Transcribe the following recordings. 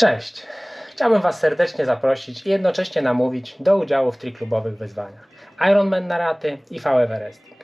Cześć! Chciałbym Was serdecznie zaprosić i jednocześnie namówić do udziału w triklubowych wyzwaniach Ironman na raty i V Everesting.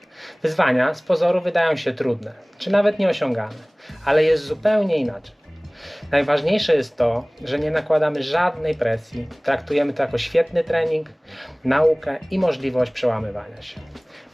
Wyzwania z pozoru wydają się trudne, czy nawet nieosiągalne, ale jest zupełnie inaczej. Najważniejsze jest to, że nie nakładamy żadnej presji, traktujemy to jako świetny trening, naukę i możliwość przełamywania się.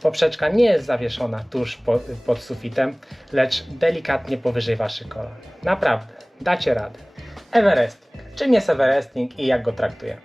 Poprzeczka nie jest zawieszona tuż po, pod sufitem, lecz delikatnie powyżej Waszych kolan. Naprawdę, dacie radę. Everesting. Czym jest Everesting i jak go traktujemy?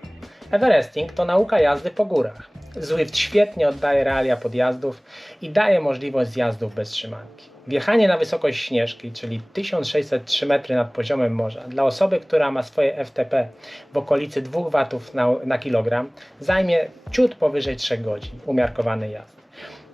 Everesting to nauka jazdy po górach. Zwift świetnie oddaje realia podjazdów i daje możliwość zjazdów bez trzymanki. Wjechanie na wysokość Śnieżki, czyli 1603 metry nad poziomem morza, dla osoby, która ma swoje FTP w okolicy 2 watów na, na kilogram, zajmie ciut powyżej 3 godzin umiarkowanej jazdy.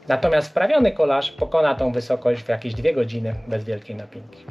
Natomiast wprawiony kolarz pokona tą wysokość w jakieś 2 godziny bez wielkiej napinki.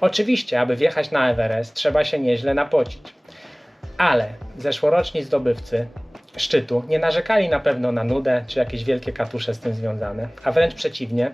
Oczywiście, aby wjechać na Everest, trzeba się nieźle napocić. Ale zeszłoroczni zdobywcy szczytu nie narzekali na pewno na nudę czy jakieś wielkie katusze z tym związane, a wręcz przeciwnie,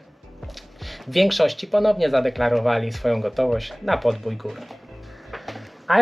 w większości ponownie zadeklarowali swoją gotowość na podbój gór.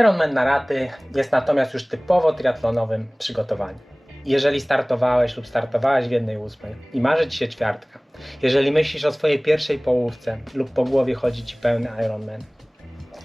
Ironman na raty jest natomiast już typowo triatlonowym przygotowaniem. Jeżeli startowałeś lub startowałaś w jednej ósmej i marzy Ci się ćwiartka, jeżeli myślisz o swojej pierwszej połówce lub po głowie chodzi Ci pełny Ironman,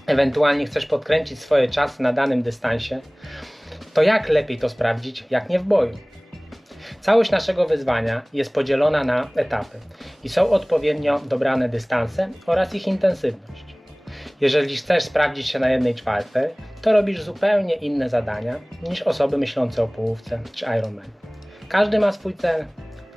ewentualnie chcesz podkręcić swoje czasy na danym dystansie, to jak lepiej to sprawdzić, jak nie w boju? Całość naszego wyzwania jest podzielona na etapy i są odpowiednio dobrane dystanse oraz ich intensywność. Jeżeli chcesz sprawdzić się na jednej czwartej, to robisz zupełnie inne zadania niż osoby myślące o połówce czy Ironman. Każdy ma swój cel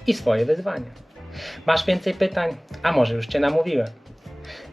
i swoje wyzwania. Masz więcej pytań? A może już Cię namówiłem?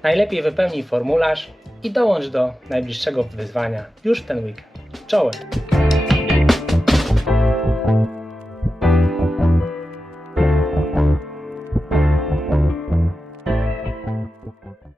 Najlepiej wypełnij formularz i dołącz do najbliższego wyzwania już w ten weekend. Czołem!